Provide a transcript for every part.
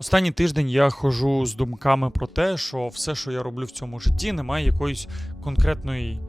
Останній тиждень я ходжу з думками про те, що все, що я роблю в цьому житті, не має якоїсь конкретної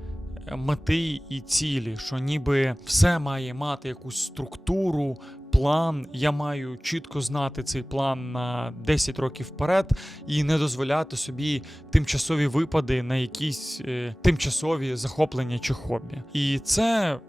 е, мети і цілі, що ніби все має мати якусь структуру, план. Я маю чітко знати цей план на 10 років вперед і не дозволяти собі тимчасові випади на якісь е, тимчасові захоплення чи хобі. І це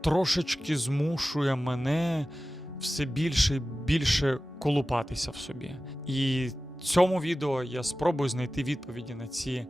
трошечки змушує мене все більше і більше колупатися в собі. І цьому відео я спробую знайти відповіді на ці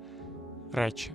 речі.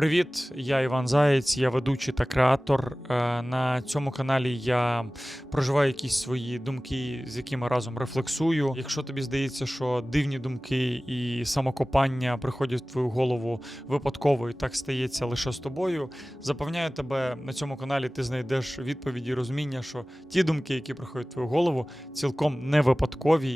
Привіт, я Іван Заєць, я ведучий та креатор. Е, На цьому каналі я проживаю якісь свої думки, з якими разом рефлексую. Якщо тобі здається, що дивні думки і самокопання приходять в твою голову випадково і так стається лише з тобою, запевняю тебе на цьому каналі, ти знайдеш відповіді розуміння, що ті думки, які приходять в твою голову, цілком не випадкові,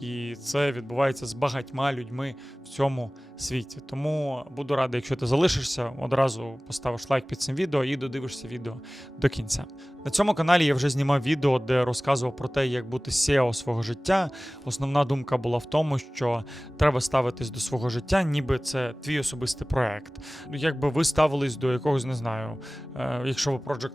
і це відбувається з багатьма людьми в цьому світі. Тому буду радий, якщо ти залишишся, одразу поставиш лайк під цим відео і додивишся відео до кінця. На цьому каналі я вже знімав відео, де розказував про те, як бути SEO свого життя. Основна думка була в тому, що треба ставитись до свого життя, ніби це твій особистий проект. Ну, Якби ви ставились до якогось, не знаю, е, якщо ви project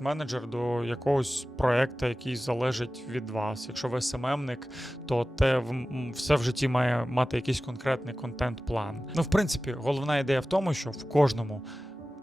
менеджер до якогось проекту, який залежить від вас. Якщо ви СММник, то те все в житті має мати якийсь конкретний контент-план. Ну, в принципі, головна ідея в тому, що в кожному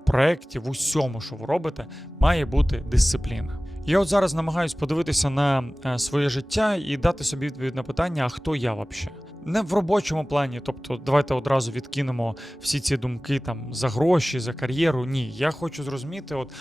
проєкті, в усьому, що ви робите, має бути дисципліна. Я от зараз намагаюсь подивитися на е, своє життя і дати собі відповідь на питання, а хто я взагалі? Не в робочому плані, тобто давайте одразу відкинемо всі ці думки там за гроші, за кар'єру. Ні, я хочу зрозуміти от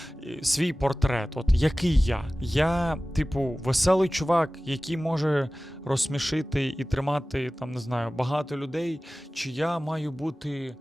свій портрет, от який я. Я, типу, веселий чувак, який може розсмішити і тримати там, не знаю, багато людей, чи я маю бути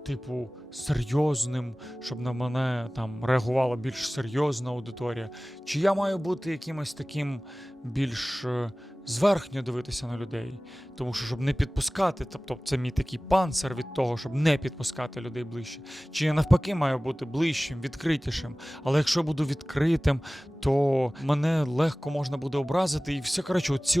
типу, серйозним, щоб на мене там реагувала більш серйозна аудиторія. Чи я маю бути якимось таким більш е, зверхньо дивитися на людей? Тому що щоб не підпускати, тобто це мій такий панцир від того, щоб не підпускати людей ближче. Чи я навпаки маю бути ближчим, відкритішим. Але якщо я буду відкритим, то мене легко можна буде образити. І все коротше, оці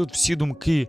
от всі думки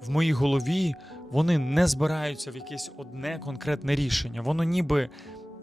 в моїй голові вони не збираються в якесь одне конкретне рішення. Воно ніби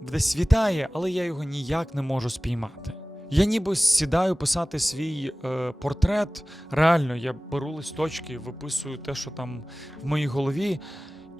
десь вітає, але я його ніяк не можу спіймати. Я ніби сідаю писати свій е, портрет. Реально, я беру листочки, виписую те, що там в моїй голові.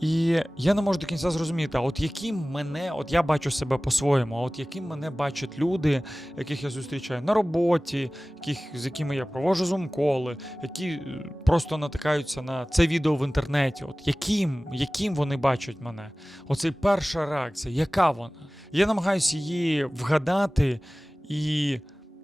І я не можу до кінця зрозуміти, а от яким мене, от я бачу себе по-своєму, а от яким мене бачать люди, яких я зустрічаю на роботі, яких, з якими я проводжу зумколи, які е, просто натикаються на це відео в інтернеті. От яким, яким вони бачать мене? Оце перша реакція, яка вона? Я намагаюся її вгадати і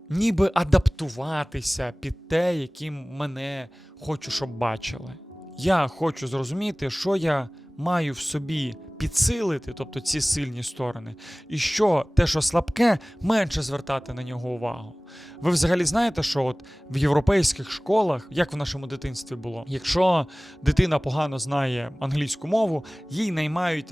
ніби адаптуватися під те, яким мене хочу, щоб бачили. Я хочу зрозуміти, що я маю в собі підсилити, тобто ці сильні сторони, і що те, що слабке, менше звертати на нього увагу. Ви взагалі знаєте, що от в європейських школах, як в нашому дитинстві було, якщо дитина погано знає англійську мову, їй наймають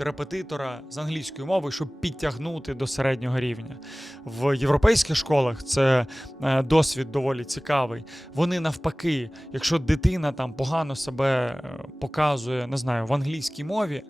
репетитора з англійської мови, щоб підтягнути до середнього рівня. В європейських школах це е, досвід доволі цікавий. Вони навпаки, якщо дитина там погано себе е, показує, не знаю, в англійській мові,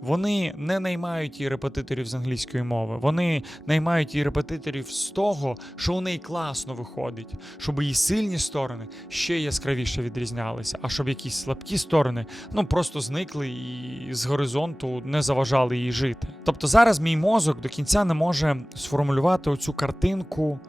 вони не наймають їй репетиторів з англійської мови. Вони наймають їй репетиторів з того, що у неї класно виходить, щоб її сильні сторони ще яскравіше відрізнялися, а щоб якісь слабкі сторони ну просто зникли і з горизонту не заважали їй жити. Тобто зараз мій мозок до кінця не може сформулювати оцю картинку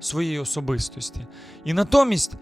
своєї особистості. І натомість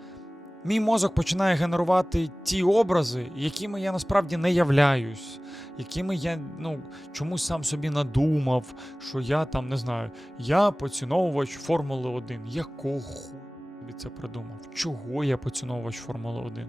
мій мозок починає генерувати ті образи, якими я насправді не являюсь, якими я ну, чомусь сам собі надумав, що я там не знаю, я поціновувач Формули 1. Якого собі це придумав? Чого я поціновувач Формули 1?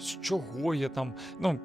З чого я там. Ну,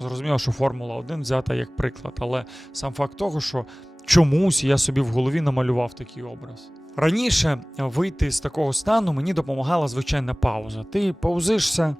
зрозуміло, що Формула 1 взята як приклад, але сам факт того, що чомусь я собі в голові намалював такий образ. Раніше вийти з такого стану мені допомагала звичайна пауза. Ти паузишся,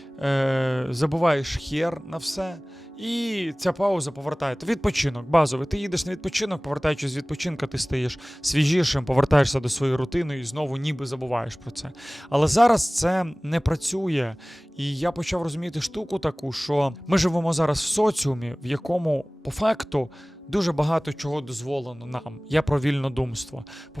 е, забуваєш хер на все. І ця пауза повертає. То відпочинок, базовий. Ти їдеш на відпочинок, повертаючись з відпочинку, ти стаєш свіжішим, повертаєшся до своєї рутини і знову ніби забуваєш про це. Але зараз це не працює. І я почав розуміти штуку таку, що ми живемо зараз в соціумі, в якому по факту дуже багато чого дозволено нам. Я про вільнодумство. По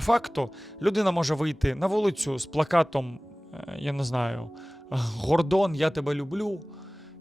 факту, людина може вийти на вулицю з плакатом, е, я не знаю, Гордон, я тебе люблю.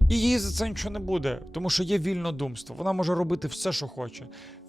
І їй за це нічого не буде, тому що є вільнодумство. Вона може робити все, що хоче.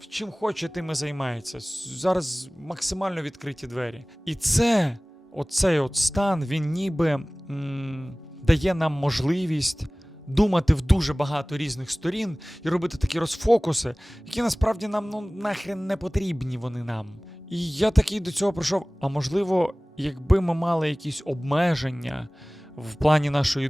Чим хоче, тим і займається. Зараз максимально відкриті двері. І це, оцей от стан, він ніби м- дає нам можливість думати в дуже багато різних сторін і робити такі розфокуси, які насправді нам ну нахрен не потрібні вони нам. І я такий до цього прийшов. А можливо, якби ми мали якісь обмеження в плані нашої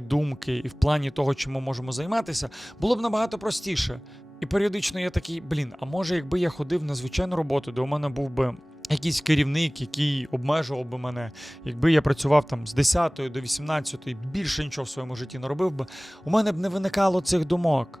думки і в плані того, чим ми можемо займатися, було б набагато простіше. І періодично я такий, блін, а може, якби я ходив на звичайну роботу, де у мене був би якийсь керівник, який обмежував би мене, якби я працював там з 10 до 18, більше нічого в своєму житті не робив би, у мене б не виникало цих думок.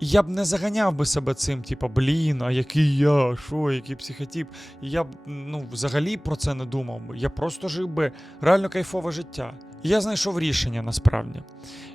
І я б не заганяв би себе цим, типа, блін, а який я, що, який психотип. І я б ну, взагалі про це не думав би. Я просто жив би реально кайфове життя. І я знайшов рішення насправді.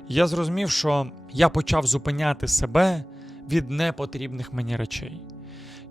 Я зрозумів, що я почав зупиняти себе від непотрібних мені речей.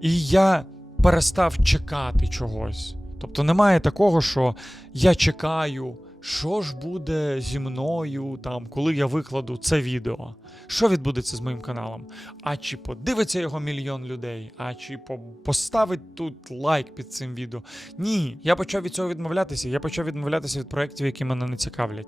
І я перестав чекати чогось. Тобто немає такого, що я чекаю, що ж буде зі мною, там, коли я викладу це відео. Що відбудеться з моїм каналом? А чи подивиться його мільйон людей? А чи поставить тут лайк під цим відео? Ні, я почав від цього відмовлятися. Я почав відмовлятися від проєктів, які мене не цікавлять.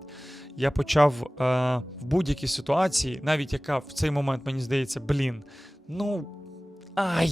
Я почав е, в будь-якій ситуації, навіть яка в цей момент мені здається, блін, ну ай,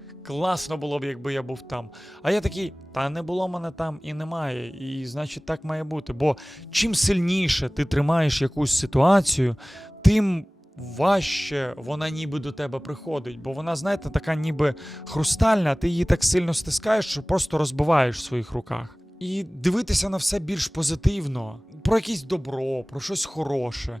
класно було б, якби я був там. А я такий, та не було мене там і немає. І значить так має бути. Бо чим сильніше ти тримаєш якусь ситуацію, тим важче вона ніби до тебе приходить. Бо вона, знаєте, така ніби хрустальна, ти її так сильно стискаєш, що просто розбиваєш в своїх руках. І дивитися на все більш позитивно, про якесь добро, про щось хороше.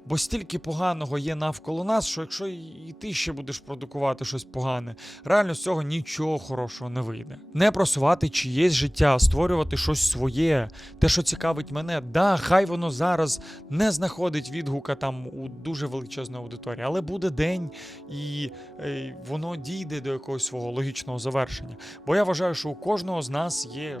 Бо стільки поганого є навколо нас, що якщо і ти ще будеш продукувати щось погане, реально з цього нічого хорошого не вийде. Не просувати чиєсь життя, створювати щось своє, те, що цікавить мене. Да, хай воно зараз не знаходить відгука там у дуже величезної аудиторії, але буде день, і е, воно дійде до якогось свого логічного завершення. Бо я вважаю, що у кожного з нас є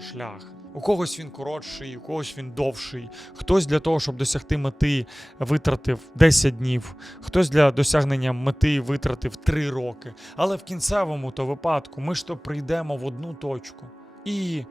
шлях. У когось він коротший, у когось він довший. Хтось для того, щоб досягти мети, витратив 10 днів, хтось для досягнення мети витратив 3 роки. Але в кінцевому то випадку ми ж то прийдемо в одну точку. І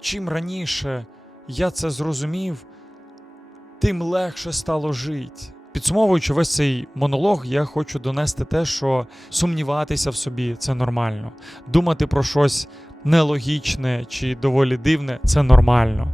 чим раніше я це зрозумів, тим легше стало жити. Підсумовуючи весь цей монолог, я хочу донести те, що сумніватися в собі це нормально. Думати про щось нелогічне чи доволі дивне це нормально.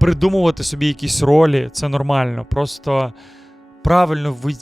Придумувати собі якісь ролі це нормально. Просто правильно ви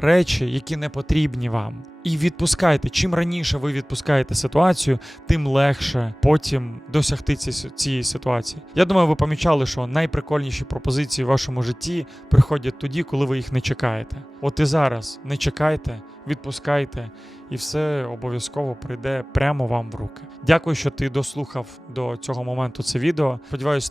речі, які не потрібні вам. І відпускайте. Чим раніше ви відпускаєте ситуацію, тим легше потім досягти ці- цієї ситуації. Я думаю, ви помічали, що найприкольніші пропозиції в вашому житті приходять тоді, коли ви їх не чекаєте. От і зараз не чекайте, відпускайте, і все обов'язково прийде прямо вам в руки. Дякую, що ти дослухав до цього моменту це відео. Сподіваюсь,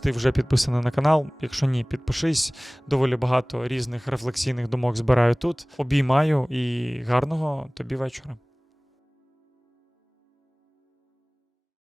ти вже підписаний на канал. Якщо ні, підпишись. Доволі багато різних рефлексійних думок збираю тут. Обіймаю і гарного тобі вечора.